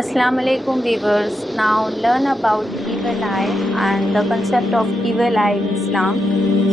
Assalamu alaikum viewers. Now learn about evil eye and the concept of evil eye in Islam.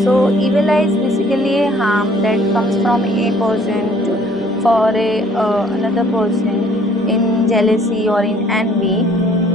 So evil eye is basically a harm that comes from a person to, for a uh, another person in jealousy or in envy.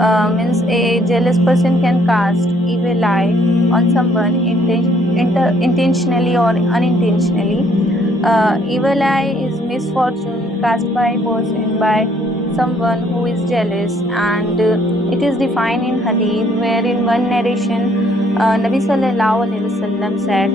Uh, means a jealous person can cast evil eye on someone inten- inter- intentionally or unintentionally. Uh, evil eye is misfortune cast by person by someone who is jealous and uh, it is defined in hadith where in one narration uh, Nabi sallallahu alaihi wasallam said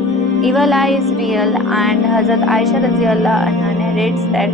evil eye is real and Hazrat Aisha radiallahu anha narrates that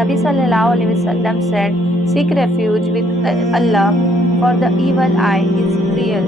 Nabi sallallahu alaihi wasallam said seek refuge with uh, Allah for the evil eye is real.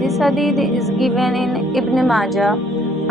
This hadith is given in Ibn Majah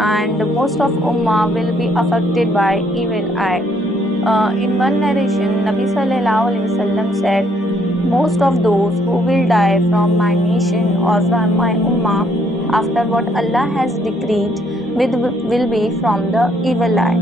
and most of ummah will be affected by evil eye. Uh, in one narration, Nabi Sallallahu Alaihi Wasallam said, Most of those who will die from my nation or from my ummah after what Allah has decreed will be from the evil eye,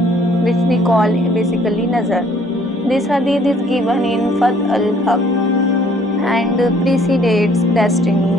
which we call basically nazar. This hadith is given in Fat al Haq and precedes destiny.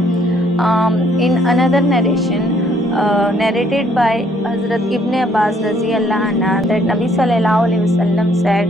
Um, in another narration, uh, narrated by Hazrat Ibn Abbas anha, that Nabi Sallallahu Alaihi Wasallam said,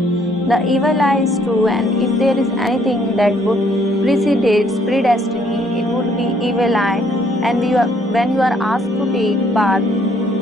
The evil eye is true, and if there is anything that would precedate predestiny, it would be evil eye. And you are, when you are asked to take bath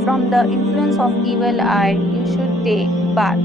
from the influence of evil eye, you should take bath.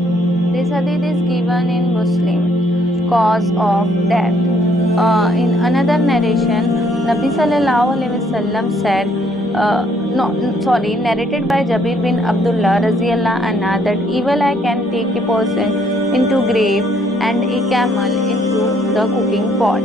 This hadith is given in Muslim, cause of death. Uh, in another narration, Nabi Sallallahu Alaihi Wasallam said, uh, no, sorry, narrated by Jabir bin Abdullah Raziallah Anna that evil eye can take a person into grave and a camel into the cooking pot.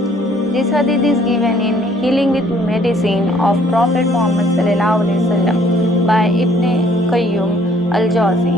This hadith is given in Healing with Medicine of Prophet Muhammad Sallallahu Alaihi Wasallam by Ibn Qayyum al-Jawzi.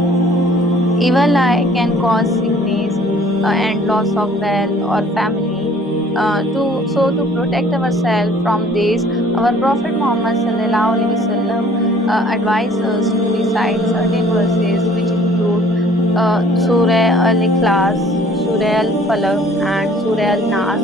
Evil eye can cause sickness uh, and loss of wealth or family uh, to so to protect ourselves from this our prophet muhammad sallallahu alaihi wasallam uh, advises us to recite certain verses which include uh, surah al-ikhlas surah al-falaq and surah al-nas.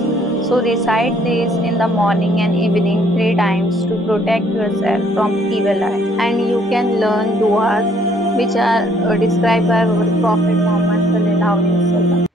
So recite this in the morning and evening three times to protect yourself from evil eye. And you can learn duas which are uh, described by our prophet muhammad sallallahu alaihi wasallam